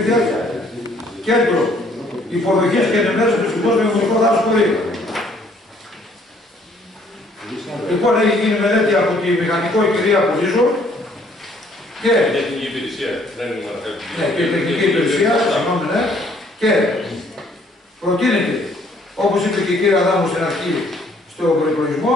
προμήθεια, κέντρο υποδοχής και ενημέρωση του συμπός με μουσικό δάσος χωρίου. Λοιπόν, έχει γίνει μελέτη από τη μηχανικό η κυρία Πουλίζο και Η τεχνική υπηρεσία δεν είναι μαρκάκι. ναι, και η τεχνική υπηρεσία, συγγνώμη, ναι, και προτείνεται, όπως είπε και η κυρία Δάμου στην αρχή στο προπολογισμό,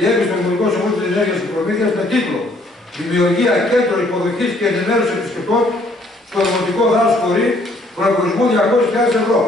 η έγκριση του Δημοτικού Συμβούλου της Ενέργειας και Προμήθειας με τίτλο Δημιουργία κέντρο υποδοχής και ενημέρωσης επισκεπτών στο Δημοτικό Δάσος Χωρί προϋπολογισμού 200.000 ευρώ.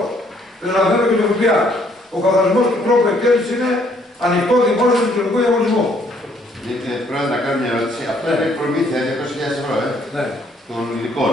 Περιλαμβάνω και το ΦΠΑ. Ο καθαρισμός του τρόπου εκτέλεσης είναι ανοιχτό δημόσιο του κοινωνικού διαγωνισμού. Γιατί πρόεδρε να κάνω μια ερώτηση. Αυτό είναι προμήθεια 200.000 ευρώ, ε, Ναι. των υλικών.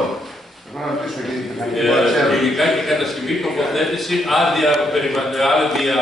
Θέλω να ρωτήσω γιατί η μηχανική Ε, μπορεί να ξέρω. Υλικά και κατασκευή, τοποθέτηση, άδεια, περιβαλλον- άδεια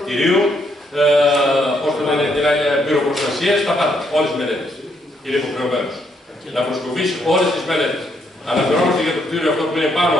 κτηρίου, ε, πώς το λένε, δηλαδή πυροπροστασίας, τα πάντα, όλες τις μελέτες. Είναι υποχρεωμένος. Να προσκοπήσει όλες τις μελέτες. Αναφερόμαστε για το κτίριο αυτό που είναι πάνω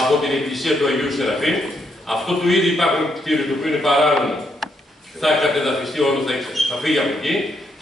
από την εκκλησία του Αγίου Σεραφείμ. Αυτό του ήδη υπάρχουν κτίριο το οποίο είναι παράνομο. Θα κατεδαφιστεί όλο, θα, θα φύγει από εκεί.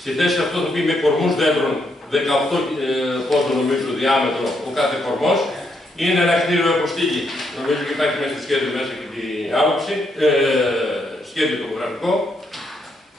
Στη θέση αυτό θα μπει με κορμούς δέντρων 18 ε, πόντων νομίζω διάμετρο ο κάθε κορμός. Είναι ένα κτίριο αποστήγη. Νομίζω και υπάρχει μέσα στο σχέδιο μέσα και την άποψη, ε, σχέδιο τοπογραφικό,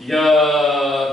για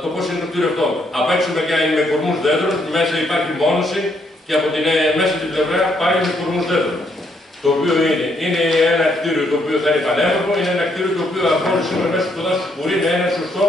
το πώς είναι το κτίριο αυτό. Απ' έξω μεριά είναι με κορμούς δέντρων, μέσα υπάρχει μόνωση και από την ε, μέσα την πλευρά πάει με κορμούς δέντρων. Το οποίο είναι, είναι ένα κτίριο το οποίο θα είναι πανέμορφο, είναι ένα κτίριο το οποίο απόλυσε σήμερα μέσα στο δάσο μπορεί να είναι ένα σωστό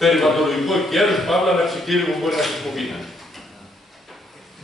περιβαλλοντολογικό κέρδος, παύλα ένα ψυχήριο που μπορεί να χρησιμοποιείται.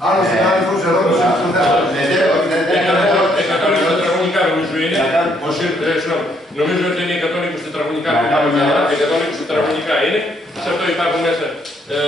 Άλλο συνάδελφος ερώτηση στο θέμα. Ναι, ναι, όχι, δεν δεν έκανα ερώτηση. 120 τετραγωνικά νομίζω είναι. Να κάνω- Όσοι, ε, συγγνώμη, νομίζω ότι είναι 120 τετραγωνικά. Να κάνω μια ερώτηση. 120 τετραγωνικά είναι. Σε αυτό υπάρχουν μέσα ε,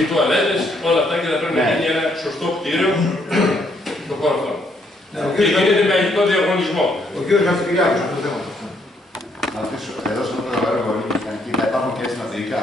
οι τουαλέτες, όλα αυτά και θα πρέπει να Ναι. γίνει ένα σωστό κτίριο στο χώρο αυτό. Ναι, ο Και κύριος γίνεται με ανοιχτό διαγωνισμό. Ο κύριος Χατζηπηριάκος στο θέμα. Να ρωτήσω, εδώ στο πρώτο έργο είναι μηχανική, θα υπάρχουν και αισθηματικά.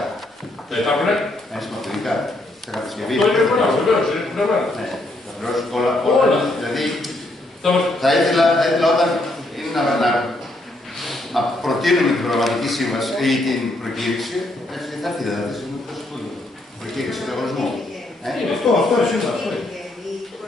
Θα υπάρχουν. Αισθηματικά. Σε κατασκευή; Αυτό είναι προφανώς, βεβαίως, είναι προφανώς. Ναι, θα πληρώσουν όλα. Όλα. Δηλαδή, Θα μας- θα ήθελα, θα ήθελα όταν είναι να, να, να προτείνουμε την προγραμματική σύμβαση ή την προκήρυξη, έτσι θα έρθει δηλαδή το Συμβούλιο. Προκήρυξη του διαγωνισμού. Ε, Αυτό, αυτό είναι σήμερα. Αυτό είναι.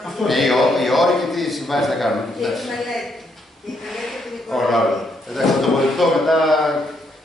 Αυτό ε, είναι. οι ό- οι όροι και τι συμβάσεις θα κάνουμε. Και Εντάξει. τη μελέτη. Και τη μελέτη του Όλα, όλα. Νικολάκη. Εντάξει, θα το βοηθώ μετά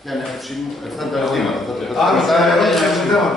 για να επισήμω. Αυτά είναι τα ερωτήματα. Θα το- Άλλο μετά- ερώτηση στο θέμα.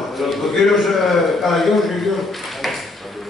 Ο κύριος ε, Καραγιώργος και ο κύριος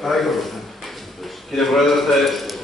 Καραγιώργος. ναι. Κύριε Πρόεδρε,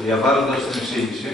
διαβάζοντας την εισήγηση,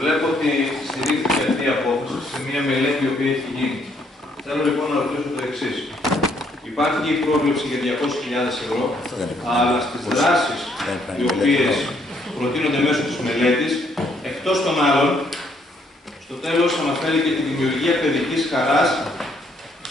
βλέπω ότι στηρίχθηκε αυτή η απόφαση σε μια μελέτη η οποία έχει γίνει. Θέλω λοιπόν να ρωτήσω το εξής. Υπάρχει η πρόβλεψη για 200.000 ευρώ, αλλά στις δράσεις οι οποίες προτείνονται μέσω της μελέτης, εκτός των άλλων, στο τέλος αναφέρει και τη δημιουργία παιδικής χαράς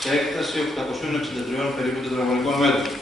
σε έκταση 863 περίπου τετραγωνικών μέτρων.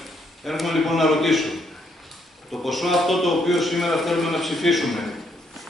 Έρχομαι λοιπόν να ρωτήσω, το ποσό αυτό το οποίο σήμερα θέλουμε να ψηφίσουμε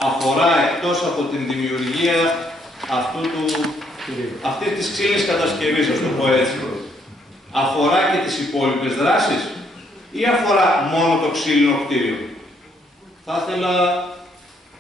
αφορά εκτός από την δημιουργία αυτού του, αυτής της ξύλινης κατασκευής, ας το πω έτσι, αφορά και τις υπόλοιπες δράσεις ή αφορά μόνο το ξύλινο κτίριο; Θα ήθελα,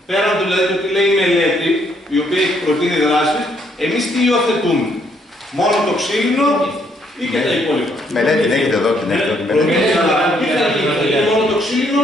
πέραν του δηλαδή το τι λέει η μελέτη, η οποία έχει προτείνει δράσεις, εμείς τι υιοθετούμε; Μόνο το ξύλινο ή και τα υπόλοιπα; Μελέτη, την έχετε εδώ, την έχετε εδώ, τη μελέτη. Προτείνει τι θα γίνει, θα γίνει μόνο το ξύλινο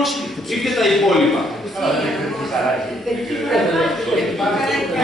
ή και τα υπόλοιπα;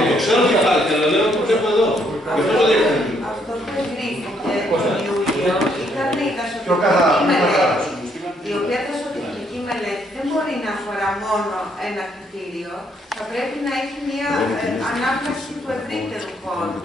Το ξέρω τι θα ήθελα, λέω το βλέπω εδώ. Γι' αυτό το δέχομαι. Αυτό που εγκρίθηκε τον Ιούλιο ήταν η Πιο καθαρά, δασοτεχνική πιο καθαρά. μελέτη. Η οποία δασοτεχνική μελέτη δεν μπορεί να αφορά μόνο ένα κριτήριο. Θα πρέπει να έχει μια ε, ανάπτυξη του ευρύτερου χώρου.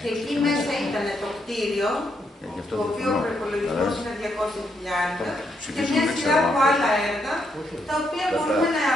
Και εκεί μέσα ήταν το κτίριο, το οποίο ο προπολογισμός είναι 200.000 και μια σειρά από άλλα έργα, τα οποία μπορούν να,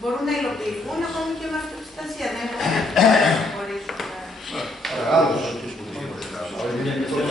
μπορούν να υλοποιηθούν ακόμη και με αυτοεπιστασία. Δεν είναι να χωρίσουμε. Άλλος.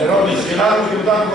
Ερώτηση, συνάδελφος και μετά από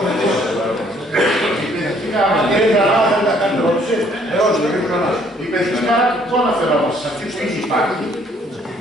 Κύριε Γρανά, θέλετε να κάνετε ερώτηση. Ερώτηση, κύριε Γρανά. Η παιδικά πού αναφερόμαστε, σε αυτή της στιγμή υπάρχει.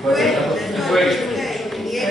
Δεν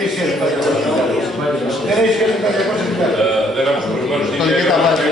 έχει σχέση με τα 200.000. Δεν έχει σχέση με τα 200.000. Ε, Δεν άκουσα προηγουμένως την Το ίδια κοίτα ερώτηση. βάζει.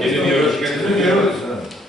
Είναι δύο ερώτηση και Δεν έχει ερώτηση.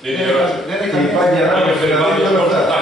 την ίδια ερώτηση. Δεν έχει καμία Είναι περιβάλλον ερώτηση. όλα αυτά.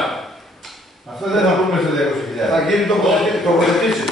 Αυτό δεν θα πούμε στο Θα 200.000. γίνει τοποθετήσεις.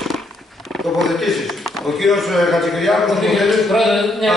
Τοποθετήσεις. Ο κύριος ε, Χατζικυριάκος, ο κύριος Πρόεδρε, μια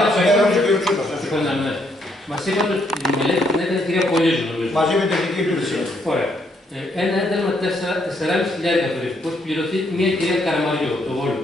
Α, ερώτηση. ερώτηση ο κύριος Τσούτας. Ναι, ναι. Μας είπατε ότι τη μελέτη την έκανε η κυρία Πολύζου, νομίζω. Μαζί με τεχνική υπηρεσία. Ωραία. Ε, ένα ένταλμα 4,5 χιλιάρικα το ρισκό έχει πληρωθεί μια κυρία Καραμαριό, το Βόλιο.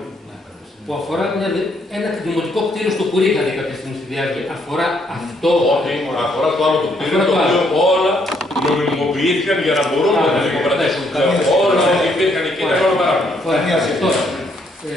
Που αφορά μια, ένα δημοτικό κτίριο στο Κουρί, είχατε κάποια στιγμή στη διάρκεια. Αφορά αυτό. Όχι, αφορά το άλλο το κτίριο, Αφορά το το άλλο. οποίο όλα νομιμοποιήθηκαν για να μπορούν να τα δημοκρατήσουν. Όλα ό,τι υπήρχαν εκεί ήταν όλα παράπονα. Ωραία. Καμία σχέση. Τώρα, ε,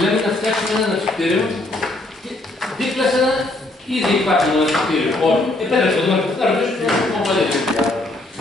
λέμε να φτιάξουμε ένα αναψυκτήριο και δίπλα σε ένα ήδη υπάρχει ένα αναψυκτήριο. Όχι. Επέτρεψε το αναψυκτήριο, να ρωτήσω ποιο είναι το κομμάτι.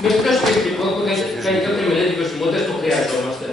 Με ποιο σκεπτικό που κάνει κάνει κάποια μελέτη βιωσιμότητας το χρειαζόμαστε;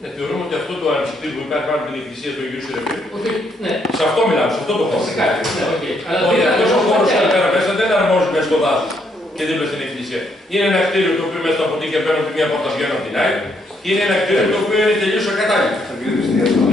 Ναι, θεωρούμε ότι αυτό το αναψυκτήριο που υπάρχει πάνω από την εκκλησία του Αγίου Σιρεπίου, Όχι, ναι. σε αυτό μιλάμε, σε αυτό το χώρο. Φυσικά, ναι, οκ. Αλλά Όχι, δίπλα αυτός ο στο χώρος χαρτιά. εδώ πέρα μέσα δεν αρμόζει μέσα στο δάσος και δίπλα στην εκκλησία. Είναι ένα κτίριο το οποίο μέσα στα ποντίκια μπαίνουν τη μία πόρτα βγαίνουν από την άλλη και είναι ένα κτίριο το οποίο είναι τελείως ακατάλληλο.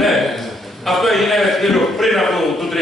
Ναι. Αυτό έγινε ένα κτίριο πριν από το 35-36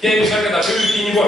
και έγινε σαν καταφύγιο κυνηγών.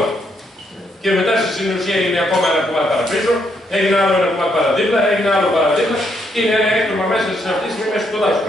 Και μετά στην ουσία έγινε ακόμα ένα κομμάτι παραπίσω, έγινε άλλο ένα κομμάτι παραδίπλα, έγινε άλλο παραδίπλα και είναι ένα έκτρωμα μέσα σε αυτή τη στιγμή μέσα στο δάσος.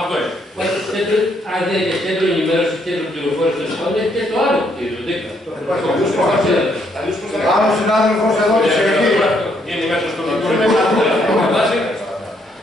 Αυτό είναι. Πάντως, κέντρο, άδεια για κέντρο ενημέρωσης, κέντρο πληροφόρησης των σχολών έχει και το άλλο κτίριο δίπλα. Το ξέρετε. Άλλο συνάδελφος εδώ τη Σερική. Είναι μέσα στο δάσο.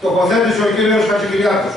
Τοποθέτησε ο κύριος Χατζικυριάκο.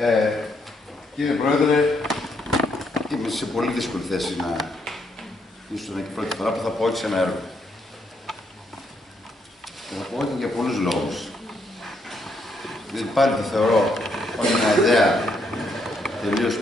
Ε, κύριε Πρόεδρε, είμαι σε πολύ δύσκολη θέση να ίσως είναι και η πρώτη φορά που θα πω όχι σε ένα έργο. Και θα πω όχι για πολλούς λόγους. Διότι πάλι το θεωρώ ως μια ιδέα τελείως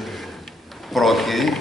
πρόχειρη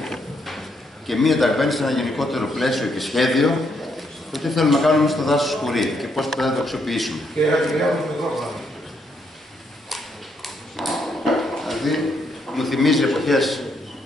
και μία ενταγμένη σε ένα γενικότερο πλαίσιο και σχέδιο το τι θέλουμε να κάνουμε στο δάσος Κουρί και πώς πρέπει να το αξιοποιήσουμε. Κύριε Χατζικυριάκο, στο μικρόφωνο. Δηλαδή, μου θυμίζει εποχές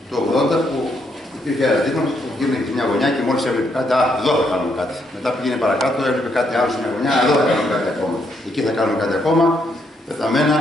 του 80 που υπήρχε ένας δείγμα που πήγαινε σε μια γωνιά και μόλις έβλεπε κάτι, Α, εδώ θα κάνουμε κάτι. Μετά πήγαινε παρακάτω, έβλεπε κάτι άλλο σε μια γωνιά, εδώ θα κάνουμε κάτι ακόμα. Εκεί θα κάνουμε κάτι ακόμα. Πεθαμένα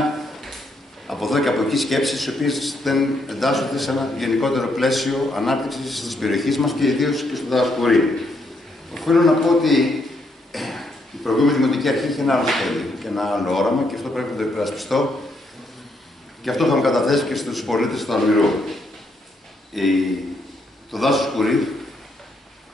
από εδώ και από εκεί σκέψεις, οι οποίες δεν εντάσσονται σε ένα γενικότερο πλαίσιο ανάπτυξης της περιοχής μας και ιδίως και στο Δασκουρί. Οφείλω να πω ότι η προηγούμενη Δημοτική Αρχή είχε ένα άλλο σχέδιο και ένα άλλο όραμα και αυτό πρέπει να το υπερασπιστώ και αυτό είχαμε καταθέσει και στους πολίτες του Αλμυρού. Η... Το δάσος Κουρί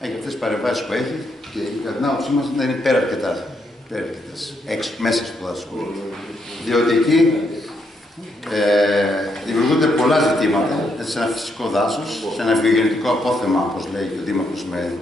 έχει αυτές τις παρεμβάσεις που έχει και κατά την άποψή μας δεν είναι πέρα αρκετάς, πέρα αρκετές, έξω, μέσα στο δάσος Κουρί. Διότι εκεί ε, δημιουργούνται πολλά ζητήματα έτσι, σε ένα φυσικό δάσος, σε ένα βιογενετικό απόθεμα, όπως λέει και ο Δήμαρχος, με,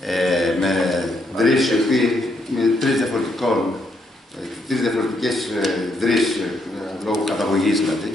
ε, με δρύς, οι οποίοι με τρεις διαφορετικών ε, τρεις διαφορετικές ε, δρύς ε, λόγω καταγωγής δηλαδή.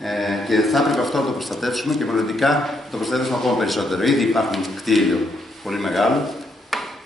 Ε, και θα έπρεπε αυτό να το προστατεύσουμε και μελλοντικά να το προστατεύσουμε ακόμα περισσότερο. Ήδη υπάρχουν κτίριο πολύ μεγάλο,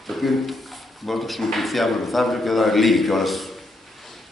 το οποίο μπορεί να το χρησιμοποιηθεί αύριο μεθαύριο και εδώ λίγη κιόλας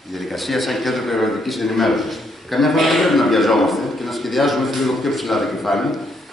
η διαδικασία σαν κέντρο περιβαλλοντικής ενημέρωσης. Καμιά φορά δεν πρέπει να βιαζόμαστε και να σχεδιάζουμε λίγο πιο ψηλά το κεφάλι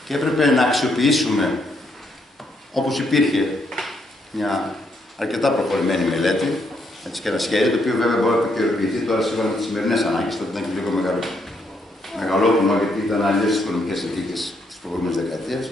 και έπρεπε να αξιοποιήσουμε όπως υπήρχε μια αρκετά προχωρημένη μελέτη έτσι και ένα σχέδιο το οποίο βέβαια μπορεί να επικαιροποιηθεί τώρα σύμφωνα με τις σημερινές ανάγκες. Τότε ήταν και λίγο μεγάλο, μεγαλόπνο γιατί ήταν αλλιώς τις οικονομικές συνθήκες της προηγούμενης δεκαετίας.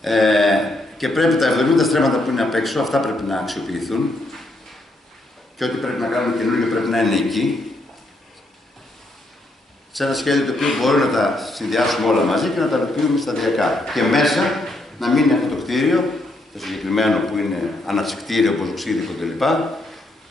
Ε, και πρέπει τα 70 στρέμματα που είναι απ' έξω, αυτά πρέπει να αξιοποιηθούν και ό,τι πρέπει να κάνουμε καινούργιο πρέπει να είναι εκεί. Σε ένα σχέδιο το οποίο μπορεί να τα συνδυάσουμε όλα μαζί και να τα υλοποιούμε σταδιακά. Και μέσα να μείνει αυτό το κτίριο, το συγκεκριμένο που είναι αναψυκτήριο, ποζοξίδικο κλπ.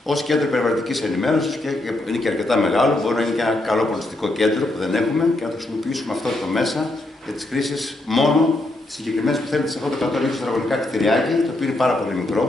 Ω κέντρο περιβαλλοντικής ενημέρωσης και είναι και αρκετά μεγάλο, μπορεί να είναι και ένα καλό πολιτιστικό κέντρο που δεν έχουμε και να το χρησιμοποιήσουμε αυτό το μέσα για τις κρίσεις μόνο τις συγκεκριμένες που θέλετε σε αυτό το 120 τετραγωνικά κτηριάκι, το οποίο είναι πάρα πολύ μικρό,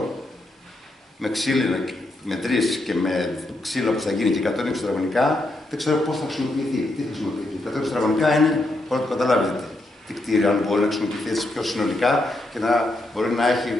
με ξύλινα, με τρεις και με ξύλο που θα γίνει και 120 τετραγωνικά, δεν ξέρω πώς θα χρησιμοποιηθεί. Τι θα χρησιμοποιηθεί. 120 τετραγωνικά είναι, μπορεί να το καταλάβετε, τι κτίριο, αν μπορεί να χρησιμοποιηθεί έτσι πιο συνολικά και να μπορεί να έχει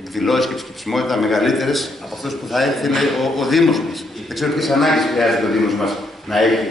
εκδηλώσεις και επισκεψιμότητα μεγαλύτερες από αυτές που θα έθελε ο, ο Δήμος μας. Δεν ξέρω ποιες ανάγκες χρειάζεται ο Δήμος μας να έχει.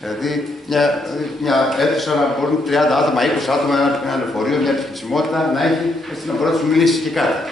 Δηλαδή, μια, μια αίθουσα να μπορούν 30 άτομα, 20 άτομα, ένα, ένα λεωφορείο, μια επισκεψιμότητα να έχει έτσι να μπορεί να τους μιλήσεις και κάτι.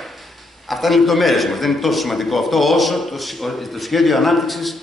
Αυτά είναι λεπτομέρειες όμως, δεν είναι τόσο σημαντικό αυτό όσο το, το σχέδιο ανάπτυξης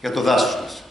για το δάσος μας.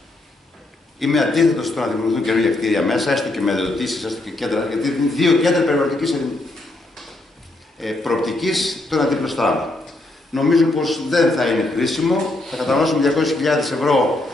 Είμαι αντίθετος στο να δημιουργηθούν καινούργια κτίρια μέσα, έστω και με δοτήσει, έστω και κέντρα, γιατί είναι δύο κέντρα περιβαλλοντικής ε, προοπτικής το ένα δίπλα στο άλλο. Νομίζω πως δεν θα είναι χρήσιμο. Θα καταναλώσουμε 200.000 ευρώ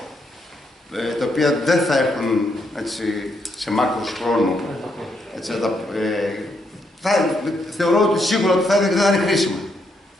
ε, τα οποία δεν θα έχουν έτσι, σε μάκρος χρόνου. Έτσι, θα, τα- ε, θα, θεωρώ ότι σίγουρα ότι θα, είναι- δεν θα είναι χρήσιμα.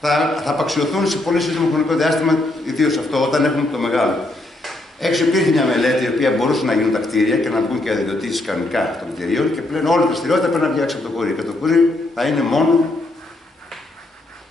Θα, θα απαξιωθούν σε πολύ σύντομο χρονικό διάστημα, ιδίως αυτό, όταν έχουμε το μεγάλο. Έξω υπήρχε μια μελέτη η οποία μπορούσε να γίνουν τα κτίρια και να βγουν και αδειοδοτήσεις κανονικά των κτηρίων και πλέον όλη η δραστηριότητα πρέπει να βγει έξω από το κουρί. Και το κουρί θα είναι μόνο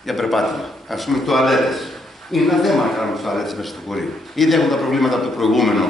για περπάτημα. Α πούμε, τουαλέτες. Είναι ένα θέμα να κάνουμε τουαλέτες μέσα στο κουρί. Ήδη έχουν τα προβλήματα από το προηγούμενο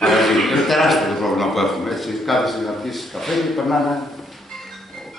μαγαζί. Είναι τεράστιο το πρόβλημα που έχουμε. Έτσι, κάθεσαι να πιει καφέ και περνάνε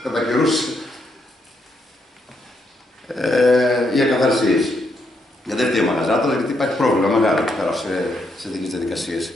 κατά καιρούς ε, οι ακαθαρσίε. Για δεν φταίει ο μαγαζάτο, γιατί υπάρχει πρόβλημα μεγάλο εκεί πέρα σε, σε τέτοιες διαδικασίες.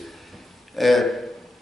Ε,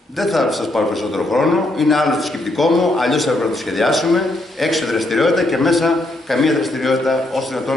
δεν θα σας πάρω περισσότερο χρόνο. Είναι άλλο το σκεπτικό μου. Αλλιώς θα έπρεπε να το σχεδιάσουμε. Έξω δραστηριότητα και μέσα καμία δραστηριότητα ώστε να,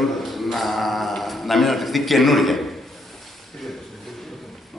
να, να μην αναπτυχθεί καινούργια.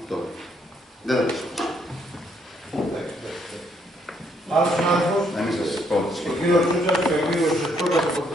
Αυτό. Δεν θα το σας Άλλος συνάδελφος, Να μην σας πω το ο σκεπτικό. κύριος Τσούτσας και ο κύριος Τσούτσας από το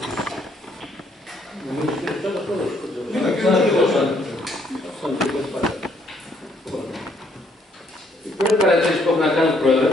Νομίζω ότι είναι τώρα πρώτος. Είναι ο κύριος Τσούτσας. Η πρώτη παρατήρηση που έχω να κάνω, Πρόεδρε,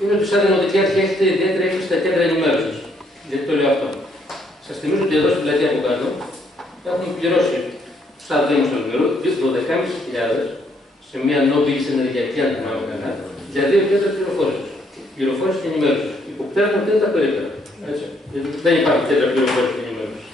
είναι ότι σαν δημοτική αρχή έχετε ιδιαίτερη έκθεση στα κέντρα ενημέρωσης. Γιατί το λέω αυτό. Σας θυμίζω ότι εδώ στην πλατεία από κάτω έχουμε πληρώσει σαν Δήμο του Λιμερού 12.500 σε μια νόμπιλη ενεργειακής, αν θυμάμαι καλά, για δύο κέντρα πληροφόρησης. Πληροφόρησης και ενημέρωσης. Υποπτέρνουμε ότι είναι τα περίπτερα. Έτσι. Γιατί δεν υπάρχει κέντρα πληροφόρησης και ενημέρωσης.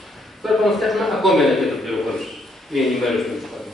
Τώρα πάμε να φτιάξουμε ακόμη ένα κέντρο πληροφόρησης ή ενημέρωση τέλος πάντων.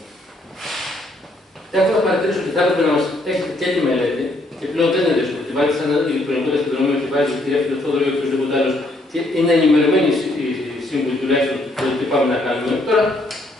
Έχω να παρατηρήσω ότι θα έπρεπε να μας έχετε και τη μελέτη, και πλέον δεν είναι δύσκολο. Τη βάλετε σαν ηλεκτρονικό ταχυδρομείο και βάζει η κυρία Φιλοθόδωρο ή οποιοδήποτε άλλος και είναι ενημερωμένοι οι οι σύμβουλοι τουλάχιστον για το τι πάμε να κάνουμε. Τώρα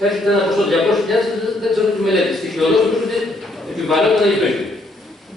έρχεται ένα ποσό 200.000 δεν, δεν ξέρω τη μελέτη. Στοιχειοδό νομίζω ότι επιβαλλόταν να υπήρχε.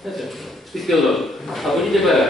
Έτσι. Στοιχειοδό. Από εκεί και πέρα.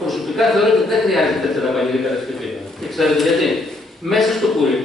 Προσωπικά θεωρώ ότι δεν χρειάζεται τέτοια δαπανηρή κατασκευή. Και ξέρετε γιατί. Μέσα στο κούρι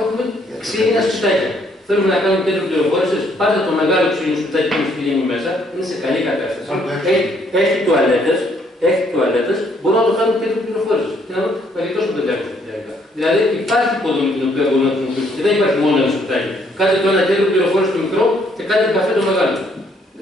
έχουμε ξύλινα σκουτάκια. Θέλουμε να κάνουμε κέντρο πληροφόρηση. Πάρτε το μεγάλο ξύλινο σκουτάκι που έχει γίνει μέσα. Είναι σε καλή κατάσταση. Έχει, έχει τουαλέτες. Έχει τουαλέτες, μπορούμε να το κάνουμε κέντρο πληροφόρηση. Και να να γλιτώσουμε τα διάρκεια διάρκεια. Δηλαδή υπάρχει υποδομή την οποία μπορούμε να χρησιμοποιήσουμε. Και δεν υπάρχει μόνο ένα σκουτάκι. Κάντε το ένα κέντρο πληροφόρηση το μικρό και κάντε καφέ το μεγάλο.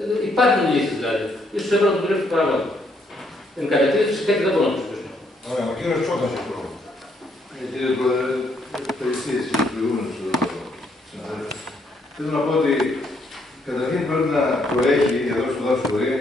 Ε, Υπάρχουν λύσεις δηλαδή. σω έπρεπε να το δουλεύει παραπάνω. Εν κατευθείαν κάτι δεν μπορώ να το σπίσουμε. Ωραία, ο κύριος Τσούτσας έχει το λόγο. Ε, Κύριε Πρόεδρε, ευχαριστήσει του προηγούμενου συναδέλφου. Θέλω να πω ότι καταρχήν πρέπει να προέχει εδώ στο δάσο πορεία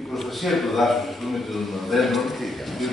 η προστασία του δάσους, ας πούμε, των δέντρων,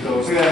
τα οποία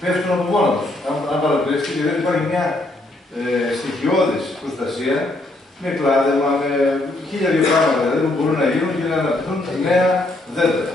πέφτουν από μόνα τους. Αν, αν παρατηρήσετε, δεν υπάρχει μια ε, στοιχειώδης προστασία με κλάδεμα, με χίλια δύο πράγματα δηλαδή, που μπορούν να γίνουν για να αναπτυχθούν νέα δέντρα.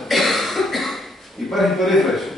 Υπάρχει περίφραση,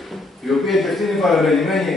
η οποία και αυτή είναι παραμελημένη.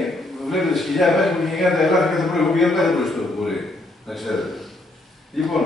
Βλέπετε σκυλιά μέσα που γεννιάνε τα ελάφια κάθε πρωί. Εγώ πηγαίνω κάθε πρωί στο μπορεί, να ξέρετε. Λοιπόν,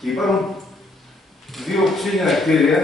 και υπάρχουν δύο ξύλινα κτίρια,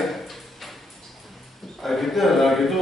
αρκετά, αρκετό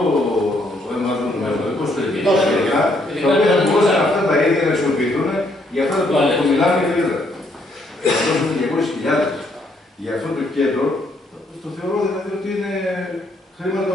αιματολογικό στο ελληνικό σχετικά, τα οποία θα μπορούσαν αυτά τα ίδια να χρησιμοποιηθούν για αυτά τα που μιλάμε για ίδρα. Θα δώσουν 200.000 για αυτό το κέντρο, το θεωρώ δηλαδή ότι είναι χρήματα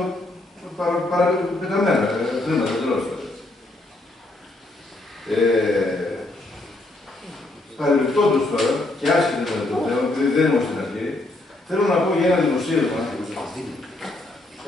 παρα- παραπεταμένα, ε, χρήματα εντελώς. Ε, Παρεμπιπτόντως τώρα, και άσχετα με το θέμα, επειδή δεν ήμουν στην αρχή, θέλω να πω για ένα δημοσίευμα,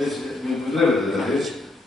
έτσι, μου επιτρέπετε δηλαδή,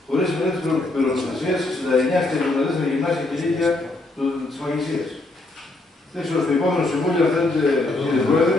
χωρίς μελέτη πυροσβεστίας, 69 στα 74 γυμνάσια και λύκεια του- της Μαγισσίας. Δεν ξέρω, στο επόμενο συμβούλιο, αν θέλετε, κύριε Πρόεδρε,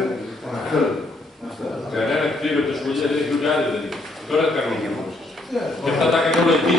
θέλετε. Αυτά. Κανένα κτίριο του σχολεία δεν έχει ούτε άλλη δεν έχει. Τώρα δεν κάνουμε και μόνο. Ναι, Και αυτά τα έκανε όλα εκεί.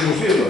Δημοσίευμα.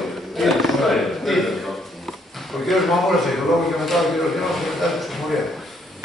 Ο κύριος Μαμούρας έχει το λόγο και μετά ο κύριος Νέος και μετά η ψηφοφορία.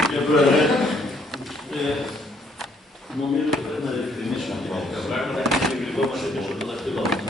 Κύριε Πρόεδρε, ε, νομίζω ότι πρέπει να διευκρινίσουμε κάποια πράγματα και να εγκρινόμαστε πίσω το δαχτυλό μας.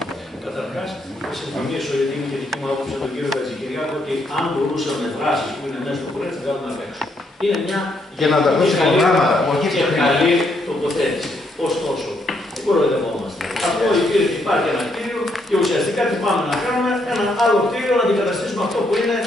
Καταρχάς, θα συμφωνήσω γιατί είναι και δική μου άποψη με τον κύριο Κατζικυριάκο ότι αν μπορούσαμε δράσεις που είναι μέσα στο κουρέτ, θα κάνουμε απ' έξω. Είναι μια Και να τα δώσει καλή- προγράμματα, όχι και στο καλή τοποθέτηση. Ωστόσο, δεν κοροϊδευόμαστε. Αυτό υπήρχε, υπάρχει ένα κτίριο και ουσιαστικά τι πάμε να κάνουμε, ένα άλλο κτίριο να αντικαταστήσουμε αυτό που είναι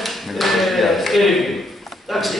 ε, ερήπιο. Εντάξει.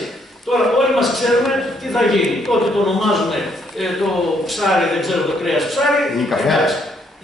Τώρα όλοι μας ξέρουμε τι θα γίνει. Τότε το ονομάζουμε ε, το ψάρι, δεν ξέρω το κρέας ψάρι. Είναι καφέ. Εντάξει.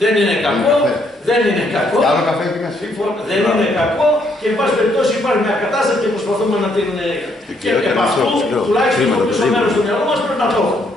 Δεν είναι κακό, καφέ. δεν είναι κακό. Και άλλο καφέ έχει μέσα. Λοιπόν, δεν είναι κακό και εν πάση περιπτώσει υπάρχει μια κατάσταση και προσπαθούμε να την. ε, Και Και κυρίως επ' και αυτού, αυτό, ψηλό. τουλάχιστον Χρήματα, στο πίσω το μέρος δίπλα. του μυαλού μας πρέπει να το έχουμε.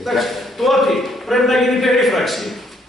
Εντάξει, το ότι πρέπει να γίνει περίφραξη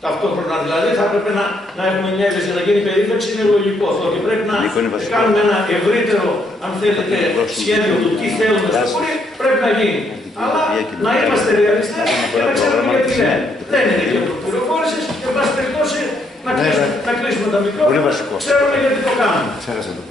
ταυτόχρονα, δηλαδή θα πρέπει να, να έχουμε μια για να γίνει περίφραξη είναι λογικό. Το ότι πρέπει να Νίκο, είναι βασικό. κάνουμε ένα ευρύτερο, αν θέλετε, σχέδιο του τι θέλουμε στο χωρί, πρέπει να γίνει. Αλλά να είμαστε ρεαλιστές και να ξέρουμε γιατί λένε. Δεν είναι για πληροφόρησης και εν πάση περιπτώσει να Ναι, κλείσουμε, ναι. να κλείσουμε τα Πολύ μικρόφωνα. βασικό. Ξέρουμε γιατί το κάνουμε. Ξέχασα το.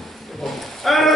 Άρα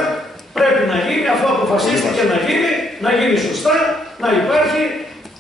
πρέπει να γίνει, αφού αποφασίστηκε να γίνει, να γίνει σωστά, να υπάρχει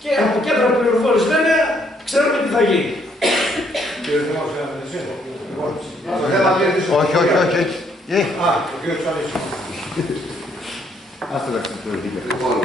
και από κέντρα πληροφόρησης βέβαια ξέρουμε τι θα γίνει. Όχι, όχι, όχι. όχι. Ε, Α, ο κύριος Τσαλής. Άστε τα ξεπληρωθείτε. Λοιπόν,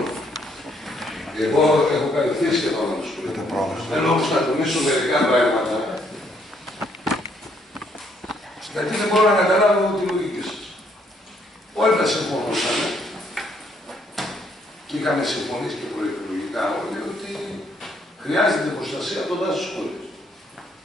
εγώ έχω καλυφθεί σχεδόν όλο το Θέλω όμως να τονίσω μερικά πράγματα. Γιατί δεν μπορώ να καταλάβω τη λογική σας. Όλοι τα συμφωνούσαμε και είχαμε συμφωνήσει και προεκλογικά όλοι ότι χρειάζεται προστασία από το δάσος χώρες.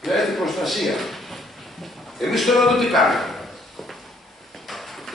Χρειάζεται προστασία. Εμείς τώρα εδώ τι κάνουμε;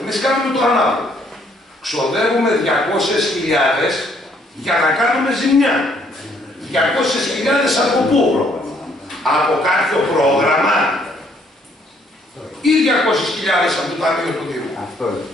Εμείς κάνουμε το ανάποδο. Ξοδεύουμε 200.000 για να κάνουμε ζημιά. 200.000 από πού; Από κάποιο πρόγραμμα ή 200.000 από το Ταμείο του Δήμου. Αυτό είναι.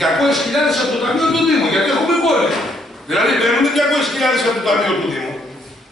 200.000 από το Ταμείο του Δήμου, γιατί έχουμε κόλλημα. Δηλαδή παίρνουμε 200.000 από το Ταμείο του Δήμου,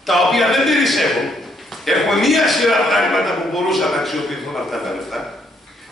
τα οποία δεν περισσεύουν. Έχουμε μία σειρά πράγματα που μπορούσαν να αξιοποιηθούν αυτά τα λεφτά.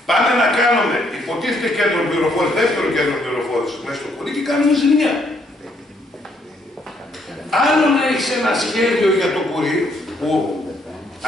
Πάμε να κάνουμε, υποτίθεται κέντρο πληροφόρησης, δεύτερο κέντρο πληροφόρησης μέσα στο χωρί και κάνουμε ζημιά. Άλλο να έχεις ένα σχέδιο για το κουρί, που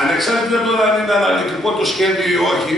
ανεξάρτητα τώρα αν είναι αναλυτικό το σχέδιο ή όχι,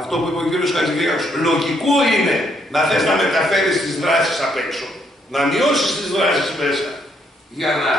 αυτό που είπε ο κ. Χατζηγρήγακος, λογικό είναι να θες να μεταφέρεις τις δράσεις απ' έξω, να μειώσεις τις δράσεις μέσα, για να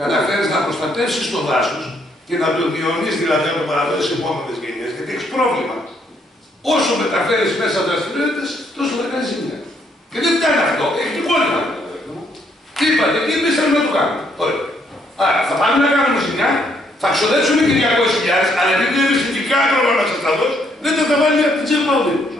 καταφέρεις να προστατεύσεις το δάσος και να το διονύσεις δηλαδή να το παραδώσεις στις επόμενες γενιές, γιατί έχεις πρόβλημα. Όσο μεταφέρεις μέσα δραστηριότητες, τόσο θα κάνεις ζημιά. Και δεν φτάνει αυτό, έχει και κόλλημα. Τι είπατε, τι εμείς θέλουμε να το κάνουμε. Ωραία. Άρα θα πάμε να κάνουμε ζημιά, θα ξοδέψουμε και 200.000, αλλά επειδή δεν είναι ειδικά άκρομα να σας τα δώσω, δεν θα τα βάλει από την τσέπα ο Δήμος.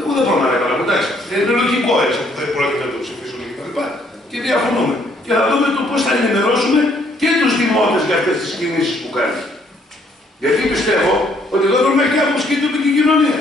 Εγώ δεν μπορώ να καταλάβω, εντάξει. Είναι λογικό έτσι που δεν πρόκειται να το ψηφίσουμε και τα λοιπά. Και διαφωνούμε. Και θα δούμε το πώς θα ενημερώσουμε και τους δημότες για αυτές τις κινήσεις που κάνει. Γιατί πιστεύω ότι εδώ πρέπει να έχει άποψη και η τοπική κοινωνία.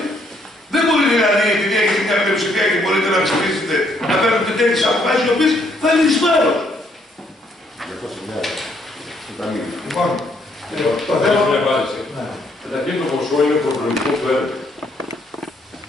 Δεν μπορεί δηλαδή, επειδή έχετε μια πλειοψηφία και μπορείτε να ψηφίσετε, να παίρνετε τέτοιες αποφάσεις οι οποίες θα είναι εις βάρος. 200.000. Στο ταμείο. Λοιπόν, το Θέλω θέμα... μια απάντηση. Καταρχήν το ποσό είναι προβληματικό του έργου.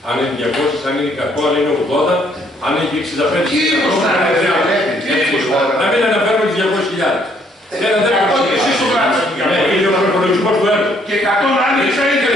Αν είναι 200, αν είναι 100, αν είναι 80, αν είναι 65, Κύριε αν Κωστάκη, είναι κύριε Κωστάκη. Να μην αναφέρουμε τις 200.000. Ένα δεύτερο Εκατό και εσείς το γράψατε. Ναι, είναι ο προπολογισμό του έργου. Και 100 άλλοι θα είναι και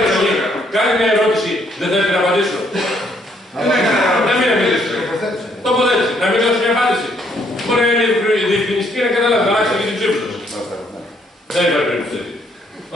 Κάνει μια ερώτηση, δεν θέλετε να απαντήσω. Να μην απαντήσετε. Τοποθέτηση, να μην δώσει μια απάντηση. Μπορεί να είναι διευκρινιστική να καταλάβει, να αλλάξει και την ψήφο σας. Δεν υπάρχει περίπτωση.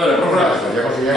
Ωραία, προχωράμε.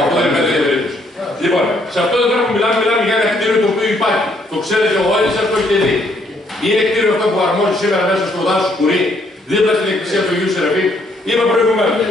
Από δεν υπάρχει τέτοια περίπτωση. Λοιπόν, σε αυτό το τρόπο μιλάμε, μιλάμε για ένα κτίριο το οποίο υπάρχει. Το ξέρετε όλοι σας, το έχετε δει. Είναι κτίριο αυτό που αρμόζει σήμερα μέσα στο δάσο Κουρί, δίπλα στην εκκλησία του Αγίου Σεραφείμ. Είπα προηγουμένως.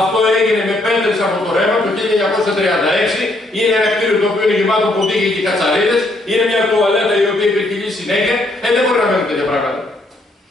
Αυτό έγινε με πέντε από το ρεύμα το 1936. Είναι ένα κτίριο το οποίο είναι γεμάτο ποντίκι και κατσαρίδες. Είναι μια τουαλέτα η οποία υπερκυλεί συνέχεια. Ε, δεν μπορεί να μένουν τέτοια πράγματα.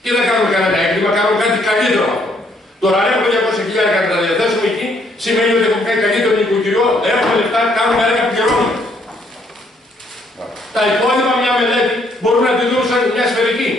Και δεν κάνουμε κανένα έγκλημα, κάνουμε κάτι καλύτερο από αυτό. Τώρα αν έχουμε 200 χιλιάδια να τα διαθέσουμε εκεί, σημαίνει ότι έχουμε κάνει καλύτερο νοικοκυριό, έχουμε λεφτά, κάνουμε έργα πληρώνουμε. Τα υπόλοιπα μια μελέτη μπορούμε να τη δούμε σαν μια σφαιρική.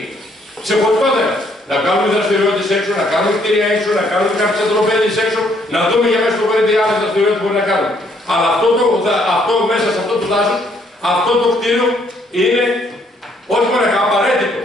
Ξεχωριστότερα. Να κάνουμε δραστηριότητες έξω, να κάνουμε κτίρια έξω, να κάνουμε κάποιες αντροπέδε έξω, να δούμε για μέσα στο κορίτσι τι άλλες δραστηριότητες μπορεί να κάνουμε. Αλλά αυτό, το, δα- αυτό μέσα σε αυτό το δάσο, αυτό το κτίριο είναι όχι μόνο απαραίτητο.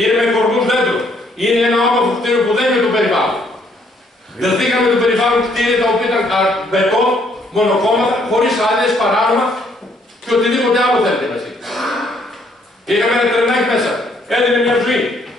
Είναι με κορμούς δέντρο. Είναι ένα όμορφο κτίριο που δεν είναι το περιβάλλον. Δεχτήκαμε το περιβάλλον κτίρια τα οποία ήταν α, μπετό, μονοκόμματα, χωρίς άδειες, παράνομα και οτιδήποτε άλλο θέλετε μαζί. Είχαμε ένα τρενάκι μέσα.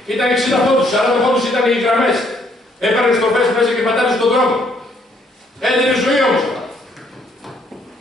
Έδινε μια ζωή. Ήταν 60 πόντους, 40 πόντους ήταν οι γραμμές. Έπαιρνε στροφές μέσα και πατάνε στον δρόμο. Έδινε ζωή όμως αυτά.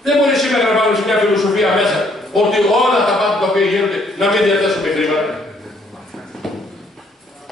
Δεν μπορεί σήμερα να βάλουμε σε μια φιλοσοφία μέσα ότι όλα τα πάντα τα οποία γίνονται να μην διαθέσουμε χρήματα.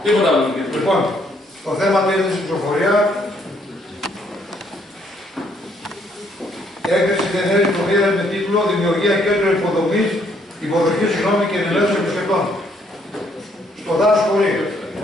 Τίποτα άλλο. κύριε. Λοιπόν, το θέμα είναι στην ψηφοφορία. Έγκριση δεν θέλει πρωτεία με τίτλο Δημιουργία κέντρου υποδομής, υποδοχής συγγνώμη και ενημέρωση επισκεπτών. Στο δάσο χωρί.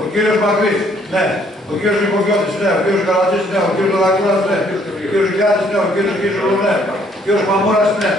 Ο κύριος Μακρύς. Ναι. Ο κύριος Νικογιώτης, ναι. Ο κύριος Καρατζής, ναι. Ο κύριος Δολακούρας, ναι. Ο κύριος Γιάννης, ναι. Ο κύριος Κίζουλου, ναι. Ο κύριος Μαμούρας, ναι.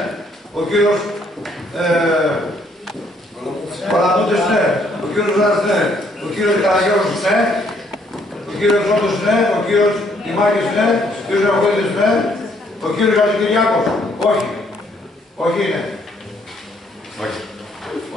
Ο κύριος ε, Παλατούτης, ναι. Ο κύριος Ζάς, ναι. Ο κύριος Καραγιώρος, ναι. Ο κύριος Ζώτος, ναι. Ο κύριος Τιμάκης, ναι. Ο κύριος Ραχουίδης, ναι. Ο κύριος Χατζικυριάκος, όχι. Όχι είναι. Όχι.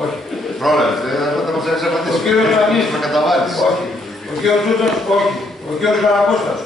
Όχι. Πρόλαβες, δεν θα μας έχεις Ο απαντήσεις. κύριος Ζανής, Θα καταβάλεις. όχι. Ο κύριος Τσούτσας, όχι. Ο κύριος Καρακώστας,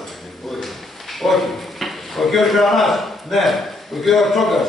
όχι. Ο κύριος Γρανάς, ναι. Ο κύριος Τσόκας,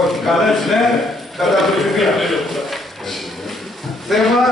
όχι. Κανένας, ναι. Κατά πλειοψηφία. Θέμα